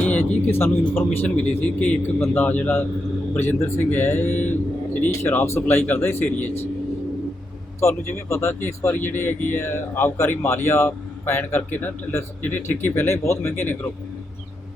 ਇਹ ਹੈ ਜੀ ਕਿ ਸਾਨੂੰ ਇਨਫੋਰਮੇਸ਼ਨ ਮਿਲੀ ਸੀ ਕਿ ਇੱਕ ਬੰਦਾ ਜਿਹੜਾ ਬਰਜਿੰਦਰ ਸਿੰਘ ਹੈ, ਇਹ ਜਿਹੜੀ ਸ਼ਰਾਬ ਸਪਲਾਈ ਕਰਦਾ ਇਸ ਏਰੀਏ 'ਚ। ਤੁਹਾਨੂੰ ਜਿਵੇਂ ਪਤਾ ਕਿ ਇਸ ਵਾਰੀ ਜਿਹੜੇ ਹੈਗੀ ਹੈ ਆਬਕਾਰੀ ਮਾਲੀਆ ਪੈਣ ਕਰਕੇ ਨਾ ਟੈਲਸ- ਜਿਹੜੇ ਠੇਕੇ ਪਹਿਲਾਂ ਹੀ ਬਹੁਤ ਮਹਿੰਗੇ ਨੇ ਗਰੁੱਪ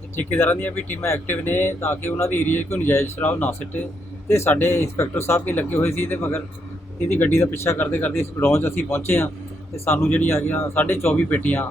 ਤੇ ਠੇਕੇਦਾਰਾਂ ਦੀਆਂ ਵੀ ਟੀਮਾਂ ਐਕਟਿਵ ਨੇ ਤਾਂ ਕਿ ਉਹਨਾਂ ਦੇ ਏਰੀਏ 'ਚ ਕੋਈ ਨਜਾਇਜ਼ ਸ਼ਰਾਬ ਨਾ ਸਿੱਟੇ। ਤੇ ਸਾਡੇ ਇੰਸਪੈਕਟਰ ਸਾਹਿਬ ਵੀ ਲੱਗੇ ਹੋਏ ਸੀ ਤੇ ਮਗਰ ਇਹਦੀ ਗੱਡੀ ਦਾ ਪਿੱਛਾ ਕਰਦੇ ਕਰਦੇ ਇਸ ਗਡਾਊਨ 'ਚ ਅਸੀਂ ਪਹੁੰਚੇ ਹਾਂ ਤੇ ਸਾਨੂੰ ਜਿਹੜੀ ਆ ਗਿਆ 24 ਪੇਟੀਆਂ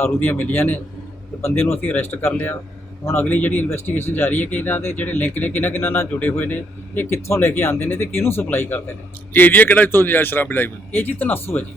दारू ਦੀਆਂ ਮਿਲੀਆਂ ਨੇ। ਤੇ ਬੰਦੇ ਨੂੰ ਅਸੀਂ ਅਰੈਸਟ ਕਰ ਲਿਆ। ਹੁਣ ਅਗਲੀ ਜਿਹੜੀ ਇਨਵੈਸਟੀਗੇਸ਼ਨ ਜਾਰੀ ਹੈ ਕਿ ਇਹਨਾਂ ਦੇ ਜਿਹੜੇ ਲਿੰਕ ਨੇ ਕਿਹਨਾਂ ਕਿਹਨਾਂ ਨਾਲ ਜੁੜੇ ਹੋਏ ਨੇ ਇਹ ਕਿੱਥੋਂ ਲੈ ਕੇ ਆਉਂਦੇ ਨੇ ਤੇ ਕਿਹਨੂੰ ਸਪਲਾਈ ਕਰਦੇ ਨੇ? ਏਰੀਆ ਕਿਹੜਾ ਇਥੋਂ ਨਜਾਇਜ਼ ਸ਼ਰਾਬ ਮਿਲਾਈ? ਇਹ ਜੀ ਤਨੱਸੂ ਹੈ ਜੀ।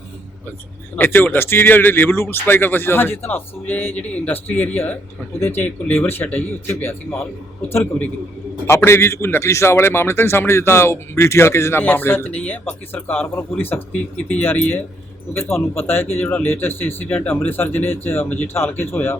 ਇੱਥੇ ਇੰਡਸਟਰੀ ਏਰੀਆ ਜਿਹੜੇ ਲੇਬਰ ਲੂਬਰ ਸਪਲਾਈ ਕਰਦਾ ਸੀ ਹਾਂ ਜੀ ਤਨੱਸੂ ਜੇ ਜਿਹੜੀ ਇੰਡਸਟਰੀ ਏਰੀਆ ਹੈ ਉਹਦੇ 'ਚ ਇੱਕ ਲੇਬਰ ਸ਼ੈੱਡ ਹੈ ਜੀ ਉੱਥੇ ਪਿਆ ਸੀ ਮਾਲ ਉੱਥੋਂ ਰਿਕਵਰੀ ਕੀਤੀ। ਆਪਣੇ ਏਰੀਆ 'ਚ ਕੋਈ ਨਕਲੀ ਸ਼ਰਾਬ ਵਾਲੇ ਮਾਮਲੇ ਤਾਂ ਨਹੀਂ ਸਾਹਮਣੇ ਜਿੱਦਾਂ ਮੀਠੀ ਹਲਕੇ ਇਹ ਮਾਮਲੇ ਸੱਚ ਨਹੀਂ ਹੈ ਬਾਕੀ ਸਰਕਾਰ ਵੱਲੋਂ ਪੂਰੀ ਸਖਤੀ ਕੀਤੀ ਜਾ ਰਹੀ ਹੈ ਕਿਉਂਕਿ ਤੁਹਾਨੂੰ ਪਤਾ ਹੈ ਕਿ ਜਿਹੜਾ ਲੇਟੈਸਟ ਇਨਸੀਡੈਂਟ ਅੰਮ੍ਰਿਤਸਰ ਜ਼ਿਲ੍ਹੇ 'ਚ ਮਜੀਠਾ ਹਲਕੇ 'ਚ ਹੋਇਆ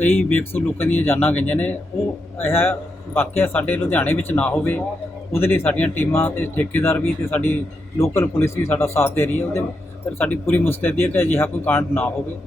ਕਈ ਬੇਕਸੂਰ ਲੋਕਾਂ ਦੀਆਂ ਜਾਨਾਂ ਗਈਆਂ ਨੇ। ਉਹ ਇਹ ਵਾਕਿਆ ਸਾਡੇ ਲੁਧਿਆਣੇ ਵਿੱਚ ਨਾ ਹੋਵੇ, ਉਹਦੇ ਲਈ ਸਾਡੀਆਂ ਟੀਮਾਂ ਤੇ ਠੇਕੇਦਾਰ ਵੀ ਤੇ ਸਾਡੀ ਲੋਕਲ ਪੁਲਿਸ ਵੀ ਸਾਡਾ ਸਾਥ ਦੇ ਰਹੀ ਹੈ। ਉਹਦੇ ਤੇ ਸਾਡੀ ਪੂਰੀ ਮੁਸਤੈਦੀ ਹੈ ਕਿ ਅਜਿਹਾ ਕੋਈ ਕਾਂਡ ਨਾ ਹੋਵੇ।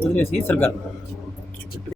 ਉਹਦੇ ਲਈ ਅਸੀਂ ਸਰਗਰਮ